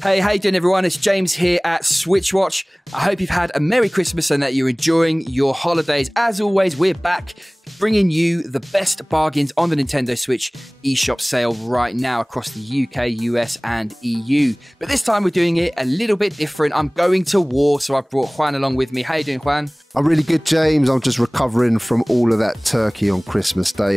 Hey, how you doing, everyone? It's James here at Switchwatch. I hope you've had a Merry Christmas and that you're enjoying your holidays. As always, we're back bringing you the best bargains on the Nintendo Switch eShop sale right now across the UK, US, and EU. But this time we're doing it a little bit different. I'm going to war, so I've brought Juan along with me. How you doing, Juan? I'm really good, James. I'm just recovering from all of that turkey on Christmas Day.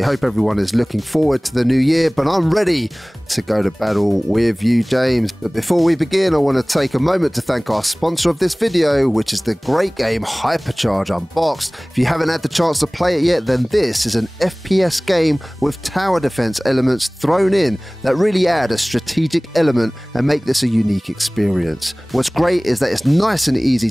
Hope everyone is looking forward to the new year, but I'm ready to go to battle with you, James. But before we begin, I want to take a moment to thank our sponsor of this video, which is the great game Hypercharge Unboxed. If you haven't had the chance to play it yet, then this is an FPS game with tower defense elements thrown in that really add a strategic element and make this a unique experience. What's great is that it's nice and easy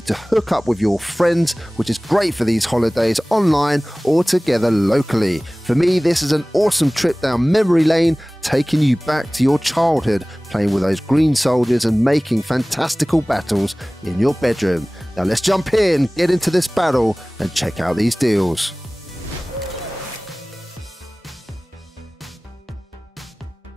to hook up with your friends, which is great for these holidays online or together locally. For me, this is an awesome trip down memory lane, taking you back to your childhood, playing with those green soldiers and making fantastical battles in your bedroom. Now let's jump in, get into this battle, and check out these deals.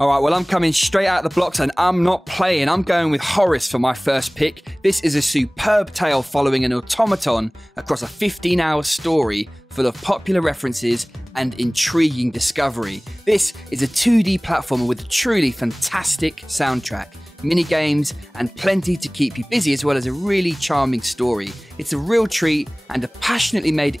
All right, well, I'm coming straight out of the blocks and I'm not playing. I'm going with Horace for my first pick. This is a superb tale following an automaton across a 15 hour story full of popular references and intriguing discovery. This is a 2D platformer with a truly fantastic soundtrack, mini games, and plenty to keep you busy, as well as a really charming story. It's a real treat and a passionately made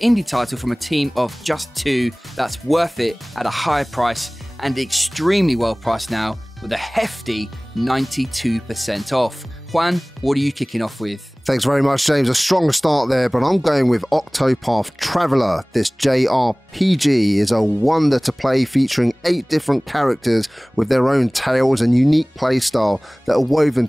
indie title from a team of just two that's worth it at a higher price and extremely well priced now with a hefty 92% off. Juan, what are you kicking off with? Thanks very much, James. A strong start there, but I'm going with Octopath Traveler. This JRPG is a wonder to play, featuring eight different characters with their own tales and unique playstyle that are woven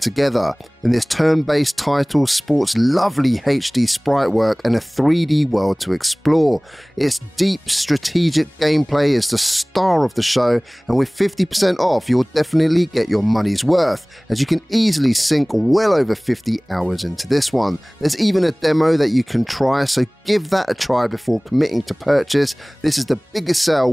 together. And this turn based title sports lovely HD sprite work and a 3D world to explore. Its deep strategic gameplay is the star of the show, and with 50% off, you'll definitely get your money's worth, as you can easily sink well over 50 hours into this one. There's even a demo that you can try, so give that a try before committing to purchase. This is the biggest sale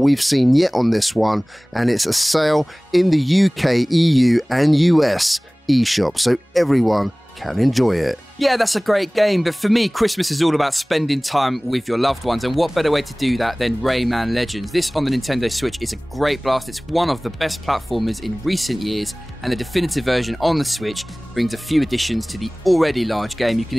we've seen yet on this one, and it's a sale in the UK, EU, and US eShop, so everyone can enjoy it. Yeah, that's a great game, but for me, Christmas is all about spending time with your loved ones, and what better way to do that than Rayman Legends? This on the Nintendo Switch is a great blast. It's one of the best platformers in recent years, and the definitive version on the Switch brings a few additions to the already large game. You can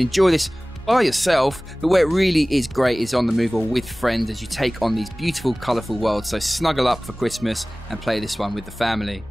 enjoy this by yourself, but where it really is great is on the move or with friends as you take on these beautiful, colourful worlds. So snuggle up for Christmas and play this one with the family.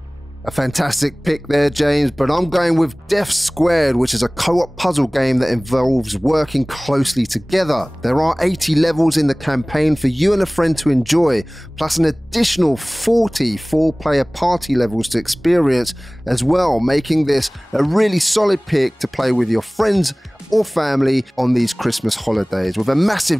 A fantastic pick there, James, but I'm going with Death Squared, which is a co op puzzle game that involves working closely together. There are 80 levels in the campaign for you and a friend to enjoy, plus an additional 40 four player party levels to experience as well, making this a really solid pick to play with your friends or family on these Christmas holidays. With a massive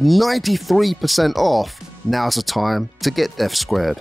93% off, now's the time to get Death Squared.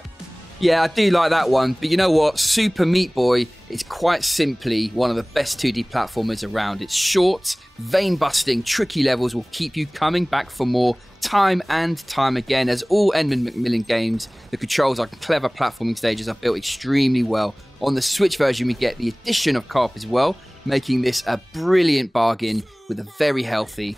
Yeah, I do like that one. But you know what? Super Meat Boy is quite simply one of the best 2D platformers around. It's short, vein busting, tricky levels will keep you coming back for more time and time again. As all Edmund McMillen games, the controls on clever platforming stages are built extremely well. On the Switch version, we get the addition of carp as well, making this a brilliant bargain with a very healthy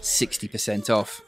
60% off.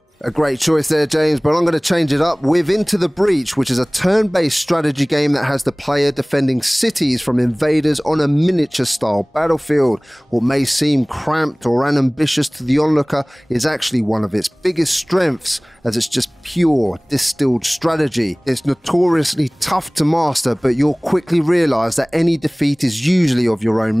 A great choice there, James, but I'm going to change it up with Into the Breach, which is a turn based strategy game that has the player defending cities from invaders on a miniature style battlefield. What may seem cramped or unambitious to the onlooker is actually one of its biggest strengths, as it's just pure distilled strategy. It's notoriously tough to master, but you'll quickly realize that any defeat is usually of your own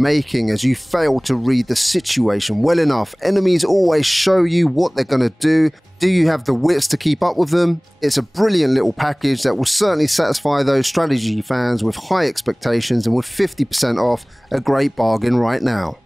making as you fail to read the situation well enough. Enemies always show you what they're going to do do you have the wits to keep up with them? It's a brilliant little package that will certainly satisfy those strategy fans with high expectations and with 50% off, a great bargain right now.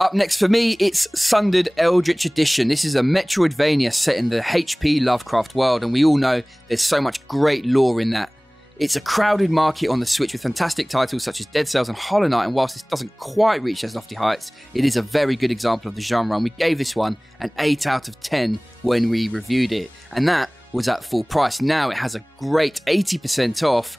Up next for me, it's Sundered Eldritch Edition. This is a Metroidvania set in the HP Lovecraft world, and we all know there's so much great lore in that. It's a crowded market on the Switch with fantastic titles such as Dead Cells and Hollow Knight, and whilst this doesn't quite reach those lofty heights, it is a very good example of the genre, and we gave this one an 8 out of 10 when we reviewed it, and that was at full price. Now it has a great 80% off,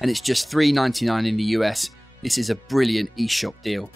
and it's just $3.99 in the US. This is a brilliant eShop deal.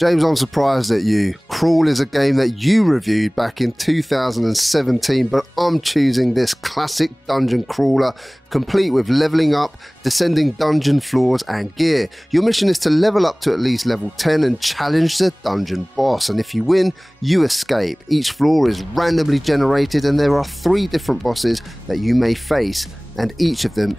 James, I'm surprised at you. Crawl is a game that you reviewed back in 2017, but I'm choosing this classic dungeon crawler, complete with leveling up, descending dungeon floors, and gear. Your mission is to level up to at least level 10 and challenge the dungeon boss, and if you win, you escape. Each floor is randomly generated, and there are three different bosses that you may face and each of them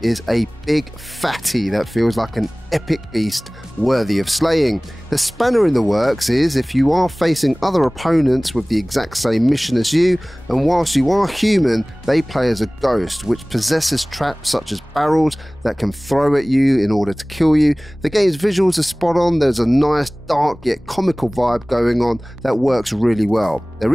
is a big fatty that feels like an epic beast worthy of slaying. The spanner in the works is if you are facing other opponents with the exact same mission as you, and whilst you are human, they play as a ghost, which possesses traps such as barrels that can throw at you in order to kill you. The game's visuals are spot on, there's a nice, dark yet comical vibe going on that works really well. There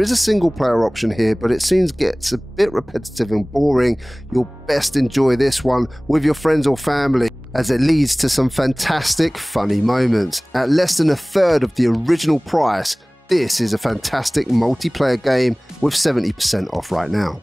is a single player option here, but it soon gets a bit repetitive and boring. You'll best enjoy this one with your friends or family as it leads to some fantastic funny moments. At less than a third of the original price, this is a fantastic multiplayer game with 70% off right now.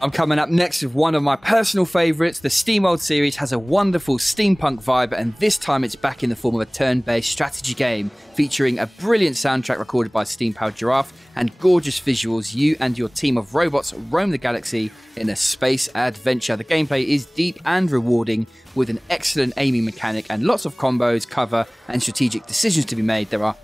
I'm coming up next with one of my personal favourites. The SteamWorld series has a wonderful steampunk vibe, and this time it's back in the form of a turn based strategy game featuring a brilliant soundtrack recorded by Steam Powered Giraffe and gorgeous visuals. You and your team of robots roam the galaxy in a space adventure. The gameplay is deep and rewarding with an excellent aiming mechanic and lots of combos, cover, and strategic decisions to be made. There are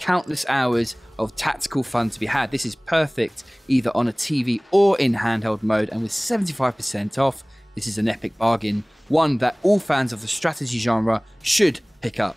countless hours of tactical fun to be had. This is perfect either on a TV or in handheld mode, and with 75% off, this is an epic bargain, one that all fans of the strategy genre should pick up.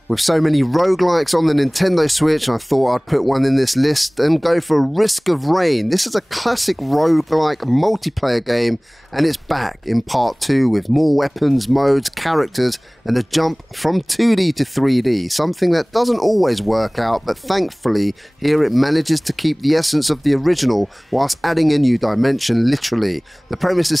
With so many roguelikes on the Nintendo Switch, I thought I'd put one in this list and go for Risk of Rain. This is a classic roguelike multiplayer game, and it's back in part 2 with more weapons, modes, characters, and a jump from 2D to 3D. Something that doesn't always work out, but thankfully, here it manages to keep the essence of the original whilst adding a new dimension, literally. The premise is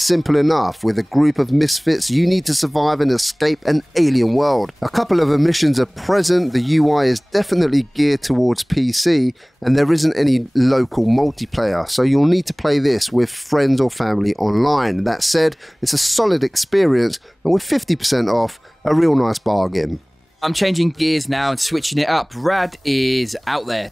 simple enough. With a group of misfits, you need to survive and escape an alien world. A couple of emissions are present, the UI is definitely geared towards PC, and there isn't any local multiplayer, so you'll need to play this with friends or family online. That said, it's a solid experience, and with 50% off, a real nice bargain. I'm changing gears now and switching it up. Rad is out there.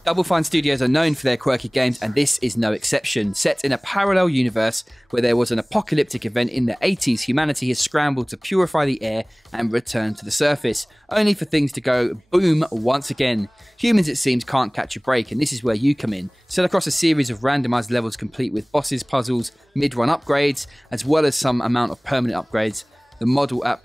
Double Fine Studios are known for their quirky games, and this is no exception. Set in a parallel universe where there was an apocalyptic event in the 80s, humanity has scrambled to purify the air and return to the surface, only for things to go boom once again. Humans, it seems, can't catch a break, and this is where you come in. Set across a series of randomized levels complete with bosses, puzzles, mid run upgrades, as well as some amount of permanent upgrades. The model at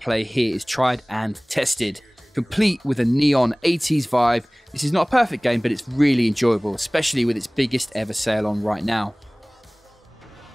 play here is tried and tested complete with a neon 80s vibe. This is not a perfect game, but it's really enjoyable, especially with its biggest ever sale on right now.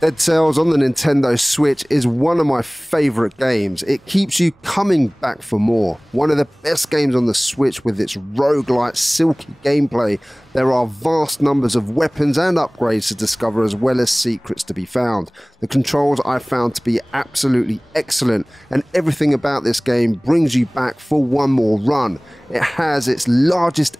Dead Cells on the Nintendo Switch is one of my favourite games. It keeps you coming back for more. One of the best games on the Switch with its roguelite, silky gameplay. There are vast numbers of weapons and upgrades to discover as well as secrets to be found. The controls I found to be absolutely excellent and everything about this game brings you back for one more run. It has its largest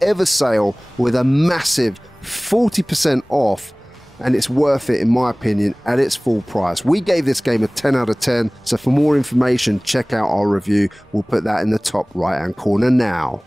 ever sale with a massive 40% off and it's worth it in my opinion at its full price. We gave this game a 10 out of 10, so for more information, check out our review. We'll put that in the top right hand corner now.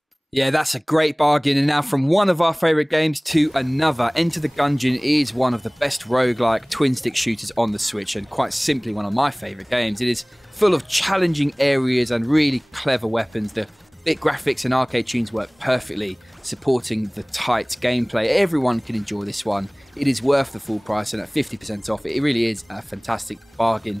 Yeah, that's a great bargain. And now, from one of our favourite games to another, Enter the Gungeon is one of the best roguelike twin stick shooters on the Switch, and quite simply one of my favourite games. It is full of challenging areas and really clever weapons. The bit graphics and arcade tunes work perfectly, supporting the tight gameplay. Everyone can enjoy this one. It is worth the full price and at 50% off. It really is a fantastic bargain.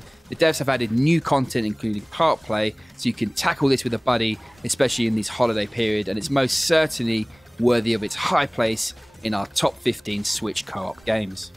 The devs have added new content including part play so you can tackle this with a buddy especially in this holiday period and it's most certainly worthy of its high place in our top 15 switch co-op games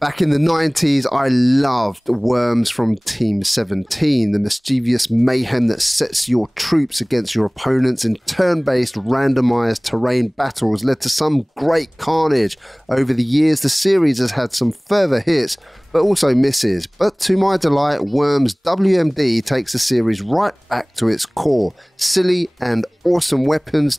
Back in the 90s, I loved Worms from Team 17, the mischievous mayhem that sets your troops against your opponents in turn based randomized terrain battles led to some great carnage. Over the years, the series has had some further hits, but also misses. But to my delight, Worms WMD takes the series right back to its core silly and awesome weapons,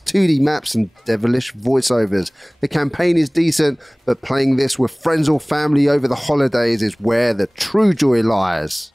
2D maps, and devilish voiceovers. The campaign is decent, but playing this with friends or family over the holidays is where the true joy lies.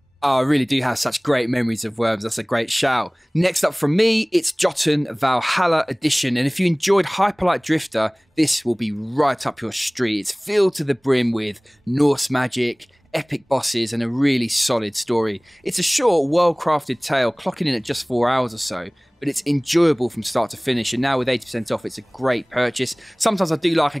Oh, I really do have such great memories of Worms. That's a great shout. Next up from me, it's Jotun Valhalla Edition. And if you enjoyed Hyper Light Drifter, this will be right up your street. It's filled to the brim with Norse magic, epic bosses, and a really solid story. It's a short, well crafted tale, clocking in at just four hours or so, but it's enjoyable from start to finish. And now with 80% off, it's a great purchase. Sometimes I do like a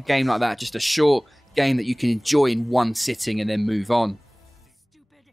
game like that, just a short game that you can enjoy in one sitting and then move on.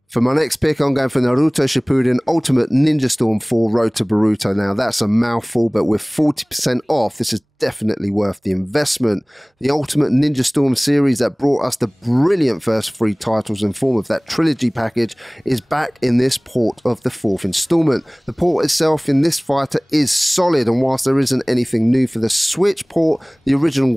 For my next pick, I'm going for Naruto Shippuden Ultimate Ninja Storm 4 Road to Boruto. Now, that's a mouthful, but with 40% off, this is definitely worth the investment. The Ultimate Ninja Storm series that brought us the brilliant first three titles in form of that trilogy package is back in this port of the fourth installment. The port itself in this fighter is solid, and whilst there isn't anything new for the Switch port, the original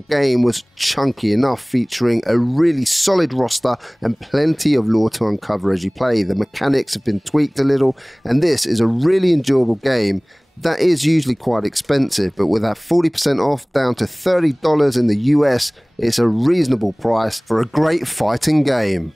game was chunky enough, featuring a really solid roster and plenty of lore to uncover as you play. The mechanics have been tweaked a little, and this is a really enjoyable game that is usually quite expensive, but with that 40% off down to $30 in the US, it's a reasonable price for a great fighting game.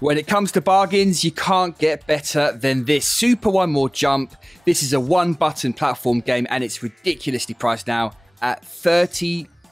When it comes to bargains, you can't get better than this. Super One More Jump. This is a one button platform game and it's ridiculously priced now at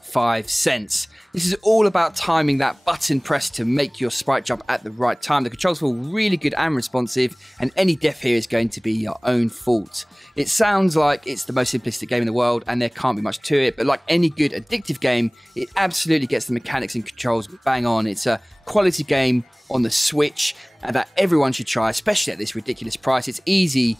35 cents. This is all about timing that button press to make your sprite jump at the right time. The controls feel really good and responsive, and any death here is going to be your own fault. It sounds like it's the most simplistic game in the world, and there can't be much to it, but like any good addictive game, it absolutely gets the mechanics and controls bang on. It's a quality game on the Switch and that everyone should try, especially at this ridiculous price. It's easy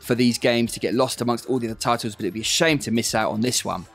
for these games to get lost amongst all the other titles, but it'd be a shame to miss out on this one.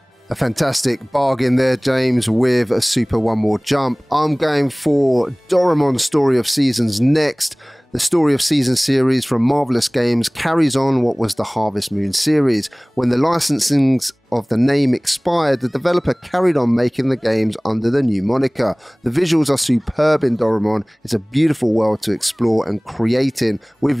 A fantastic bargain there, James, with a super one more jump. I'm going for Doraemon Story of Seasons next. The Story of season series from Marvelous Games carries on what was the Harvest Moon series. When the licensings of the name expired, the developer carried on making the games under the new moniker. The visuals are superb in Doraemon. It's a beautiful world to explore and create in, with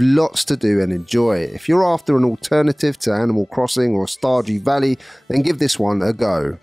lots to do and enjoy. If you're after an alternative to Animal Crossing or Stardew Valley, then give this one a go.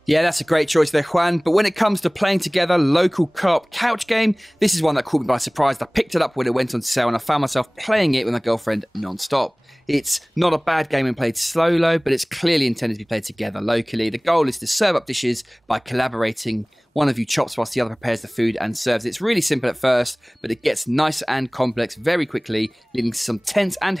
Yeah, that's a great choice there, Juan. But when it comes to playing together local co-op couch game, this is one that caught me by surprise. I picked it up when it went on sale and I found myself playing it with my girlfriend non-stop. It's not a bad game when played solo, but it's clearly intended to be played together locally. The goal is to serve up dishes by collaborating. One of you chops whilst the other prepares the food and serves. It's really simple at first, but it gets nice and complex very quickly, leading to some tense and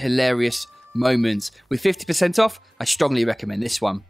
hilarious moments. With 50% off, I strongly recommend this one.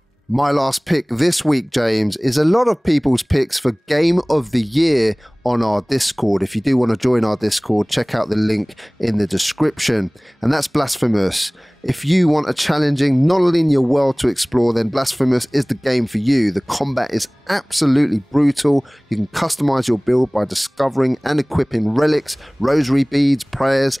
My last pick this week, James, is a lot of people's picks for Game of the Year on our Discord. If you do want to join our Discord, check out the link in the description. And that's Blasphemous. If you want a challenging, non-linear world to explore, then Blasphemous is the game for you. The combat is absolutely brutal. You can customize your build by discovering and equipping relics, rosary beads, prayers,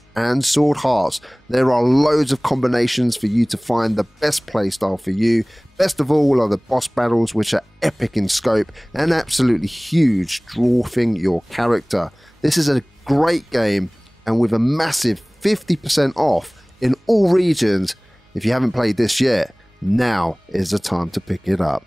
and sword hearts. There are loads of combinations for you to find the best playstyle for you. Best of all are the boss battles, which are epic in scope and absolutely huge, dwarfing your character. This is a great game, and with a massive 50% off in all regions. If you haven't played this yet, now is the time to pick it up.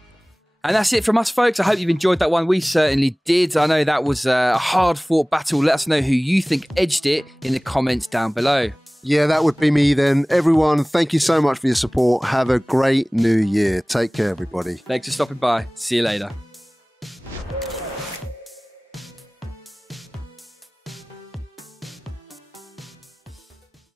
And that's it from us, folks. I hope you've enjoyed that one. We certainly did. I know that was uh, a hard fought battle. Let us know who you think edged it in the comments down below. Yeah, that would be me then. Everyone, thank you so much for your support. Have a great new year. Take care, everybody. Thanks for stopping by. See you later.